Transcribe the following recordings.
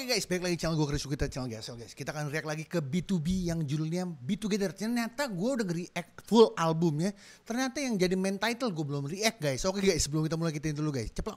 Oke guys, balik lagi channel gue Chris kita channel guys. guys, kita akan react lagi ke B2B yang judulnya Be Together. Ternyata gue udah react full albumnya. Ternyata yang jadi main title gue belum react guys. Oke guys, sebelum kita mulai kita dulu guys. Ceplok.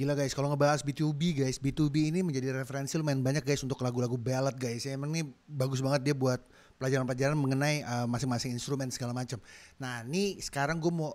Gila guys, kalau ngebahas B2B guys, B2B ini menjadi referensi lumayan banyak guys untuk lagu-lagu ballad guys. Ya, emang ini bagus banget dia buat pelajaran-pelajaran mengenai uh, masing-masing instrumen segala macam. Nah, ini sekarang gue mau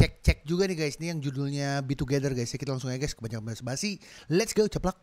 cek-cek juga nih guys, ini yang judulnya Be Together guys. Ya, kita langsung aja guys, kebanyakan bahas basi. Let's go, ceplok.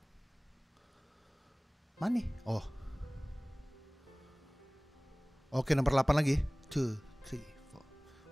Mana nih? Oh. Oke, nomor 8 lagi. 2 3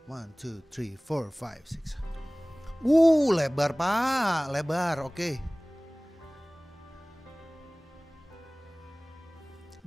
4. 1 2 3 4 5 6 Uh, lebar pak, lebar, oke.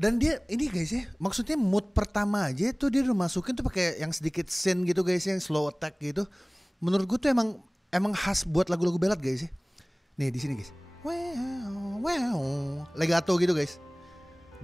Dan dia ini guys ya, maksudnya mood pertama aja tuh dia udah masukin tuh pakai yang sedikit scene gitu guys yang slow attack gitu. Menurut gue tuh emang emang khas buat lagu-lagu belat guys ya. Nih di sini guys. Wow, wow. Legato gitu guys.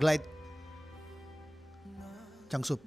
Glide. Cangsup.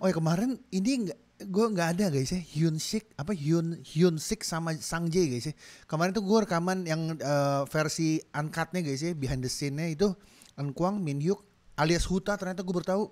Oh ya kemarin ini enggak gue nggak ada guys ya. Hyun Sik apa Hyun Hyun Sik sama Sang Jae guys ya. Kemarin tuh gue rekaman yang uh, versi uncutnya guys ya behind the scene-nya itu An Kwang Min Hyuk alias Huta ternyata gue bertahu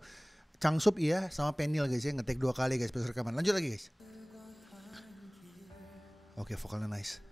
Chang Sup iya sama Penil guys ya ngetek dua kali guys pas rekaman. Lanjut lagi guys. Oke okay, vokalnya nice.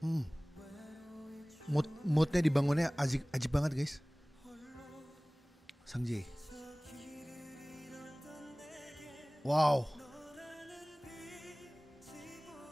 Hmm. Mood moodnya dibangunnya ajib ajib banget guys. Sang Jae Wow.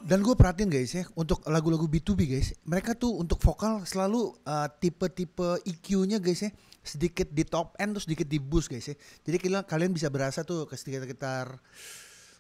Dan gue perhatiin guys ya, untuk lagu-lagu B2B guys, mereka tuh untuk vokal selalu uh, tipe-tipe EQ-nya guys ya, sedikit di top end terus sedikit di boost guys ya. Jadi kalian bisa berasa tuh ke sekitar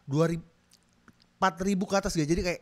dua ribu empat ribu ke atas guys. Jadi kayak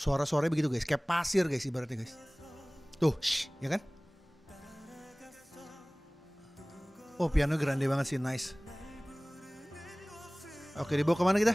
suara-suara begitu guys, kayak pasir guys ibaratnya guys. Tuh, shh, ya kan? Oh piano grande banget sih, nice. Oke, dibawa ke mana kita?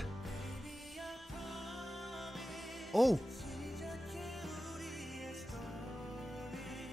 Oh.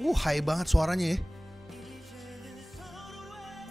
Uh, high banget suaranya ya.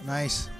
Nice.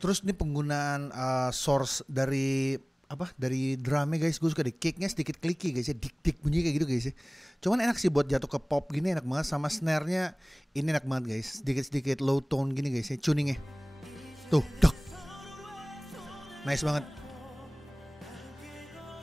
Terus ini penggunaan uh, source dari apa dari drumnya guys. Gue suka di kicknya sedikit clicky guys ya. Dik dik bunyi kayak gitu guys ya. Cuman enak sih buat jatuh ke pop gini enak banget. Sama snare-nya ini enak banget guys. Sedikit sedikit low tone gini guys ya. Tuningnya. Tuh dak Nice banget.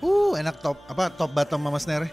Uh, enak top apa top bottom mama snare.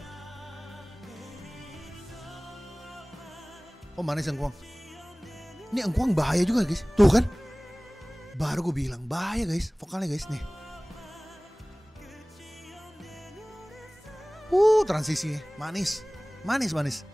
Oh manis engkuang. Ini engkuang bahaya juga guys. Tuh kan. Baru gue bilang bahaya guys. Vokalnya guys nih. Uh transisi manis. Manis manis.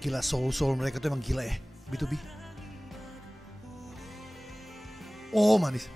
Gila soul soul mereka tuh emang gila ya. B2B. Oh manis.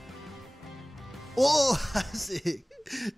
Oh asik.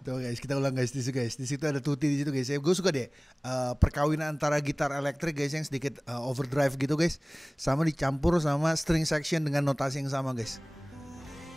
Tuh guys, kita ulang guys di situ guys. Di situ ada tuti di situ guys. Gue suka deh uh, perkawinan antara gitar elektrik guys yang sedikit uh, overdrive gitu guys, sama dicampur sama string section dengan notasi yang sama guys.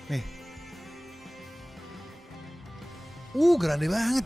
Nih. Uh, grande banget.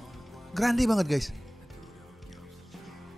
Grande banget guys.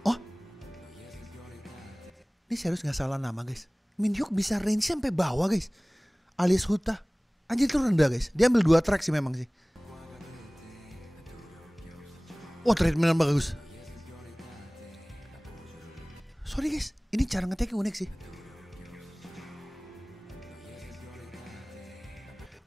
Oh. Ini serius nggak salah nama guys. Minhyuk bisa range sampai bawah guys. Alias Huta. Anjir itu rendah guys. Dia ambil dua track sih memang sih. Wah treatment bagus. Sorry guys, ini cara ngeteknya unik sih.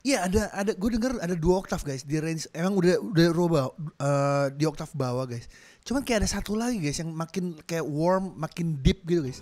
Iya ada ada gue denger ada dua oktav guys di range emang udah udah roba uh, di oktav bawah guys. Cuman kayak ada satu lagi guys yang makin kayak warm, makin deep gitu guys.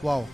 Wow.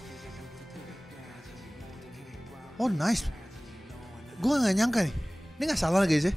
Oh nice. Gue gak nyangka nih. Ini gak salah guys ya.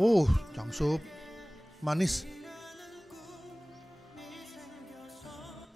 Oh, cangsup. Manis.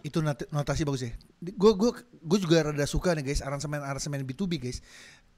Itu notasi bagus ya. Gue gue gue juga rada suka nih guys aransemen aransemen B2B guys.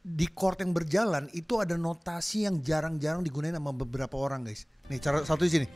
Di chord yang berjalan itu ada notasi yang jarang-jarang digunain sama beberapa orang guys. Nih cara satu di sini.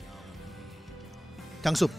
Cangsup.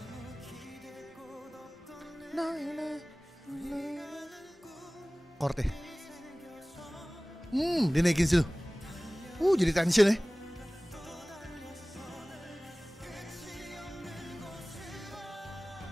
Korte. Hmm, dinaikin situ. Uh, jadi tension ya.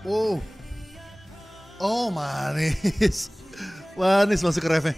Wow. Oh, manis. Manis masuk ke refnya.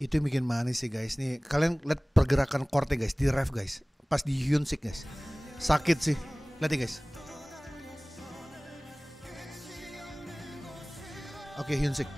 Itu yang bikin manis sih guys. Nih, kalian lihat pergerakan chordnya guys di ref guys. Pas di Hyunsik guys. Sakit sih. Lihat ya guys. Oke, Hyunsik.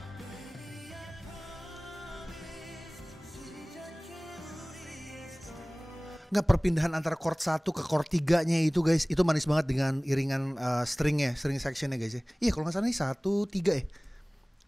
nggak perpindahan antara chord 1 ke chord 3 nya itu guys itu manis banget dengan iringan uh, stringnya string sectionnya guys ya. Iya kalau nggak salah ini satu tiga ya?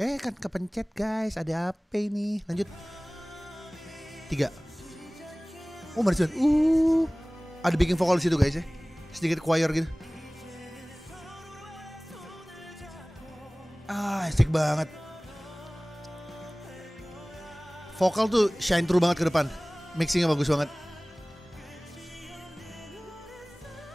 Eh kan kepencet guys ada apa ini? Lanjut. Tiga. Oh manis banget. Uh ada backing vokal di situ guys ya. Sedikit choir gitu ah asik banget vokal tuh shine through banget ke depan mixingnya bagus banget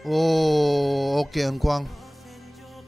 Oh, oke okay, Kuang.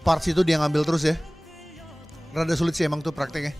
Parts itu dia ngambil terus ya. Rada sulit sih emang tuh prakteknya.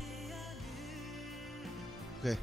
Oke. Okay.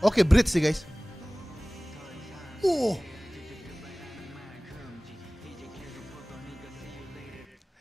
Oke, okay, bridge sih guys. Oh.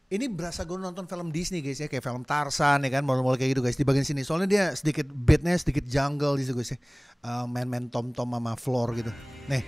Ini berasa gue nonton film Disney guys ya, kayak film Tarzan ya kan, mulai-mulai kayak gitu guys di bagian sini. Soalnya dia sedikit beatnya sedikit jungle di situ guys ya. Uh, main-main tom-tom sama floor gitu. Nih,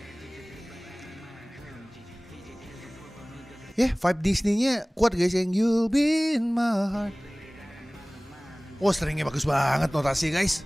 Ya, yeah, vibe Disney-nya kuat guys yang You'll be in my heart. Oh, stringnya bagus banget notasi guys.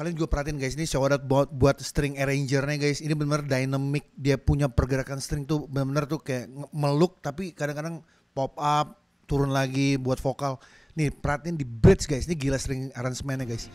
Kalian juga perhatiin guys, ini shout out buat, buat string arrangernya guys. Ini benar dynamic, dia punya pergerakan string tuh benar-benar tuh kayak meluk tapi kadang-kadang pop up, turun lagi buat vokal. Nih, perhatiin di bridge guys, ini gila string arrangementnya guys.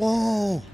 Wow,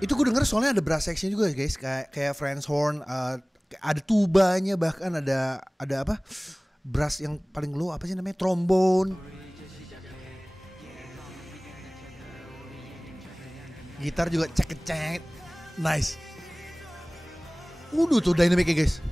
itu gue denger soalnya ada brass section juga guys kayak kayak Friends Horn uh, ada tubanya bahkan ada ada apa brass yang paling low apa sih namanya trombone gitar juga cek cek nice. Udah tuh dynamicnya guys.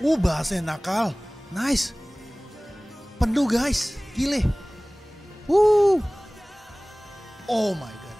Uh bahasnya nakal. Nice. Penuh guys. Gile. Uh Oh my god.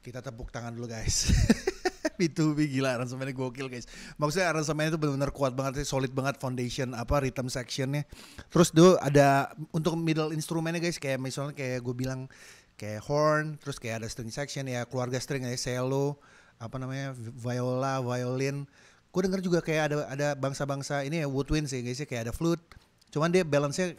Kita tepuk tangan dulu guys. B2B gila aransemennya gokil guys. Maksudnya aransemennya itu benar-benar kuat banget sih, solid banget foundation apa rhythm sectionnya. Terus tuh ada untuk middle instrumennya guys kayak misalnya kayak gue bilang kayak horn, terus kayak ada string section ya keluarga string ya cello, apa namanya viola, violin. Gue denger juga kayak ada ada bangsa-bangsa ini ya woodwind sih guys ya kayak ada flute. Cuman dia balance-nya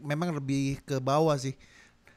memang lebih ke bawah sih.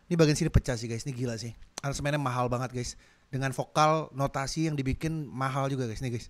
Ini bagian sini pecah sih guys, ini gila sih. Aransemennya mahal banget guys dengan vokal notasi yang dibikin mahal juga guys. Nih guys.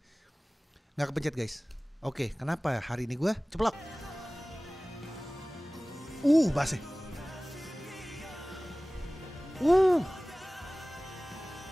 Nggak kepencet guys. Oke kenapa hari ini gue ceplok? Uh base uh.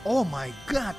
Oh my god.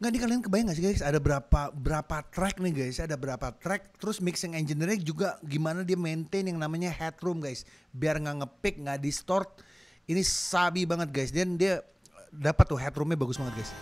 Nggak nih kalian kebayang gak sih guys? Ada berapa berapa track nih guys? Ada berapa track? Terus mixing engineer juga gimana dia maintain yang namanya headroom guys? Biar nggak ngepick nggak distort ini sabi banget guys. Dan dia dapat tuh headroomnya bagus banget guys.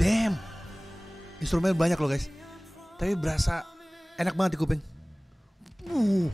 Damn. Instrumen banyak loh guys. Tapi berasa enak banget di kuping. Uh.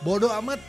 Bodoh amat.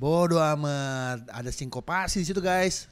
Bodoh amat. Ada sinkopasi di situ guys.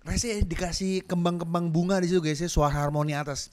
Rese dikasih kembang-kembang bunga di situ guys ya, suara harmoni atas.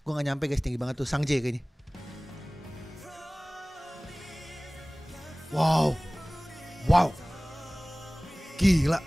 Gue gak nyampe guys tinggi banget tuh Sang J kayaknya. Wow. Wow. Gila.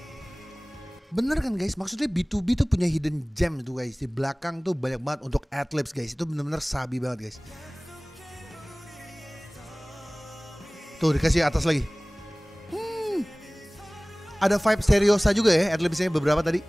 Bener kan guys, maksudnya B2B tuh punya hidden gem tuh guys. Di belakang tuh banyak banget untuk adlibs guys. Itu bener-bener sabi banget guys. Tuh dikasih atas lagi. Hmm. Ada vibe seriosa juga ya adlibsnya beberapa tadi.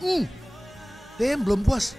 Hmm. Damn, belum puas.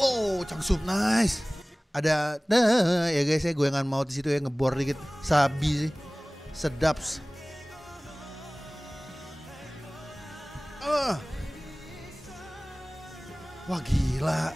Oh, Changsup nice. Ada nah, ya guys ya gue nggak mau di situ ya ngebor dikit sabi sih. Sedap. Uh. Wah gila.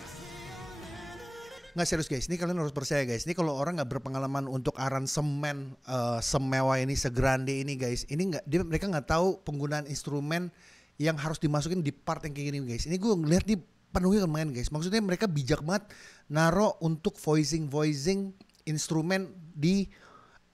Nggak serius guys, ini kalian harus percaya guys. Ini kalau orang nggak berpengalaman untuk aransemen uh, semewah ini, segrande ini guys, ini nggak dia mereka nggak tahu penggunaan instrumen yang harus dimasukin di part yang kayak gini guys. Ini gue ngeliat nih penuhnya main guys. Maksudnya mereka bijak banget naro untuk voicing voicing instrumen di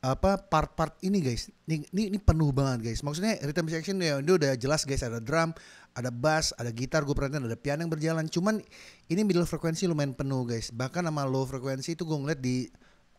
apa part-part ini guys. Ini, ini ini penuh banget guys. Maksudnya rhythm section ya dia udah jelas guys ada drum, ada bass, ada gitar, gue perhatiin ada piano yang berjalan. Cuman ini middle frekuensi lumayan penuh guys. Bahkan sama low frekuensi itu gue ngeliat di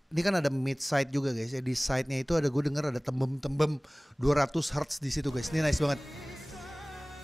ini kan ada mid side juga guys ya. Di side-nya itu ada gue denger ada tembem-tembem 200 Hz di situ guys. Ini nice banget.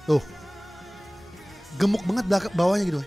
Tuh. Gemuk banget belakang bawahnya gitu.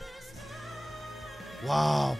Wow.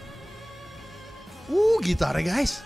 Uh, gitarnya guys.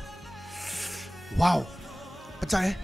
Wow. Pecah ya.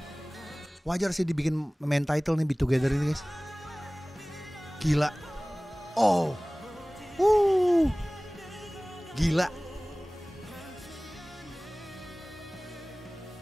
Wajar sih dibikin main title nih Be Together ini guys. Gila. Oh. Uh. Gila.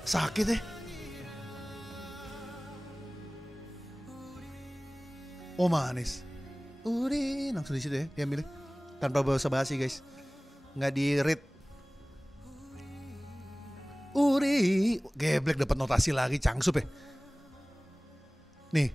Sakit ya. Oh manis. Uri langsung di situ ya diambil tanpa bahasa basi guys. Nggak di read. Uri, geblek dapat notasi lagi cangsup ya. Nih,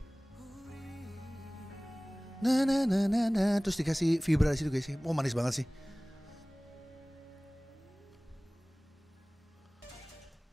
Nah, nah, nah, nah, nah. Terus dikasih vibra di situ guys. Oh manis banget sih.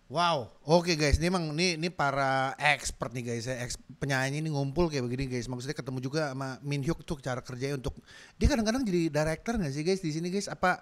Wow, oke guys, ini emang ini ini para expert nih guys, ya. Ex, penyanyi ini ngumpul kayak begini guys. Maksudnya ketemu juga sama Min Hyuk tuh cara kerjanya untuk dia kadang-kadang jadi director nggak sih guys di sini guys? Apa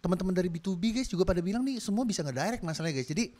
teman-teman dari B2B guys juga pada bilang nih semua bisa ngedirect masalahnya guys. Jadi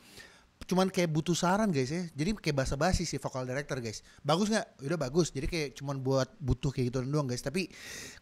cuman kayak butuh saran guys ya. Jadi kayak basa basi sih vokal director guys. Bagus nggak? Udah bagus. Jadi kayak cuman buat butuh kayak gitu doang guys. Tapi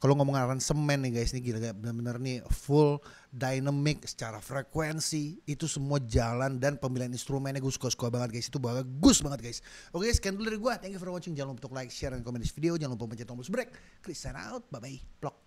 kalau ngomong aransemen nih guys ini gila bener-bener nih full dynamic secara frekuensi itu semua jalan dan pemilihan instrumennya gue suka-suka banget guys. Itu bagus banget guys. Oke guys sekian dulu dari gue thank you for watching. Jangan lupa untuk like share dan komen di video. Jangan lupa pencet tombol subscribe. Chris sign out. Bye bye plok.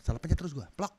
Salah pencet terus gue plok